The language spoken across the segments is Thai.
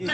แต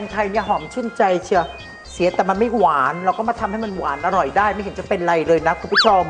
งไทยเนี่ยหอมชื่นใจเชียวเสียแต่มันไม่หวาน เราก็มาทำให้มันหวานอร่อยได้ ไม่เห็นจะเป็นไรเลยนะคุณผู้ชม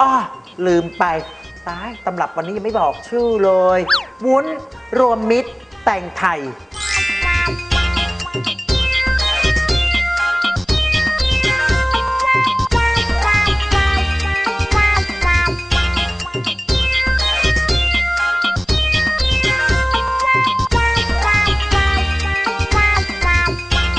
อ้อลืมไปตายตำรับวันนี้ยังไม่บอกชื่อเลยวุ้นรวมมิตรแตงไทย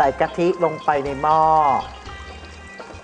ส่กะทิลงไปในหม้อ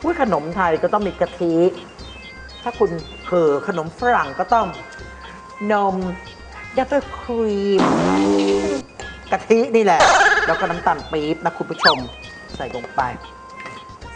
อุ้ยขนมไทยก็ต้องมีกะทิ ถ้าคุณเคือขนมฝรั่งก็ต้องนมดับเบิลครีมกะทินี่แหละ แล้วก็น้ำตาลปี๊บนะคุณผู้ชมใส่ลงไป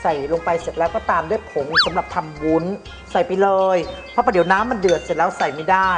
ใส่ลงไปเสร็จแล้วก็ตามด้วยผงสำหรับทำวุ้น ใส่ไปเลย เพราะประเดี๋ยวน้ำมันเดือดเสร็จแล้วใส่ไม่ได้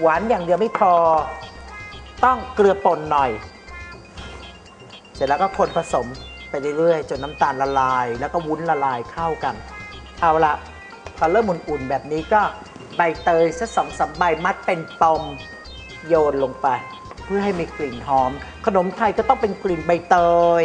หวานอย่างเดียวไม่พอ ต้องเกลือป่นหน่อย เสร็จแล้วก็คนผสมไปเรื่อยๆ จนน้ำตาลละลาย แล้วก็วุ้นละลายเข้ากัน เอาละพอเริ่มอุ่นๆแบบนี้ก็ใบเตยสักสองสามใบมัดเป็นปมโยนลงไป เพื่อให้มีกลิ่นหอม ขนมไทยก็ต้องเป็นกลิ่นใบเตย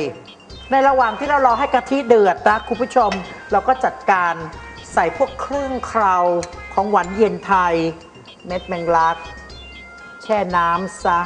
ในระหว่างที่เรารอให้กะทิเดือดนะคุณผู้ชม เราก็จัดการใส่พวกเครื่องเคราวของหวานเย็นไทย เม็ดแมงลัก แช่น้ำซะ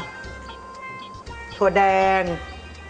ถั่วแดง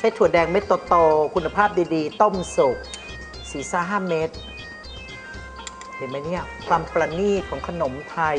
ใช้ถั่วแดงเม็ดโตๆคุณภาพดีๆ ต้มสุกสีซ่าห้าเม็ดเห็นไหมเนี่ยความประณีตของขนมไทย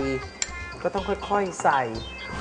ก็ต้องค่อยๆใส่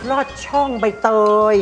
ลอดช่องใบเตย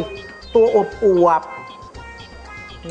ตัวอบอวบ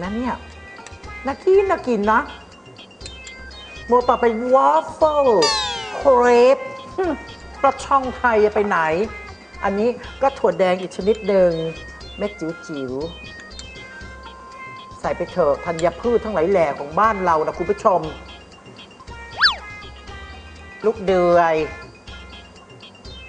นั่นเนี่ยน่ากินน่ากินนะโมวต่อไปวอฟเฟิลเครปหึลอดช่องไทยไปไหน อันนี้ก็ถั่วแดงอีกชนิดหนึ่งเม็ดจิ๋วๆ ใส่ไปเถอะธัญพืชทั้งหลายแหล่ของบ้านเรานะคุณผู้ชม ลูกเดือย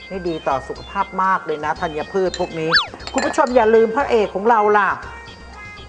นี่ดีต่อสุขภาพมากเลยนะธัญพืชพวกนี้ คุณผู้ชมอย่าลืมพระเอกของเราล่ะ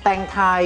แตงไทย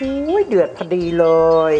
อุ้ยเดือดพอดีเลย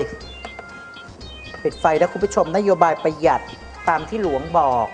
ปิดไฟนะคุณผู้ชมนโยบายประหยัดตามที่หลวงบอก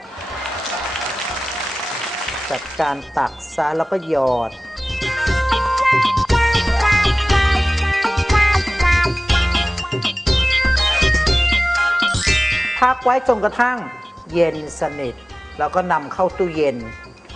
จัดการตักซะแล้วก็หยอด พักไว้จนกระทั่งเย็นสนิท แล้วก็นำเข้าตู้เย็น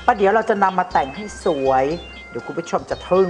ประเดี๋ยวเราจะนำมาแต่งให้สวย เดี๋ยวคุณผู้ชมจะทึ่ง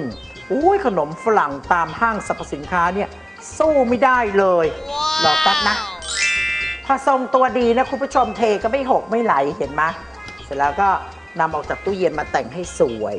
อุ้ยขนมฝรั่งตามห้างสรรพสินค้าเนี่ยสู้ไม่ได้เลย รอแป๊บนะถ้าทรงตัวดีนะคุณผู้ชมเทก็ไม่หกไม่ไหลเห็นไหมเสร็จแล้วก็นำออกจากตู้เย็นมาแต่งให้สวย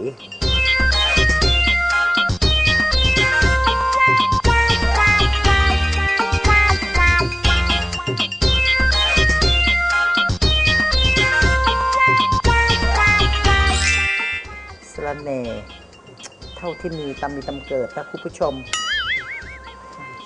เท่าที่มีตามมีตำเกิดนะคุณผู้ชม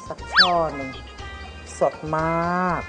สักช่อหนึ่งสดมาก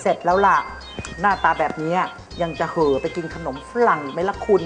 เสร็จแล้วล่ะ หน้าตาแบบนี้ยังจะเห่อไปกินขนมฝรั่งไหมล่ะคุณ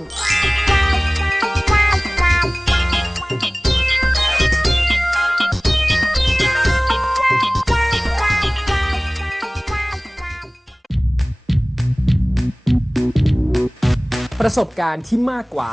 ประสบการณ์ที่มากกว่า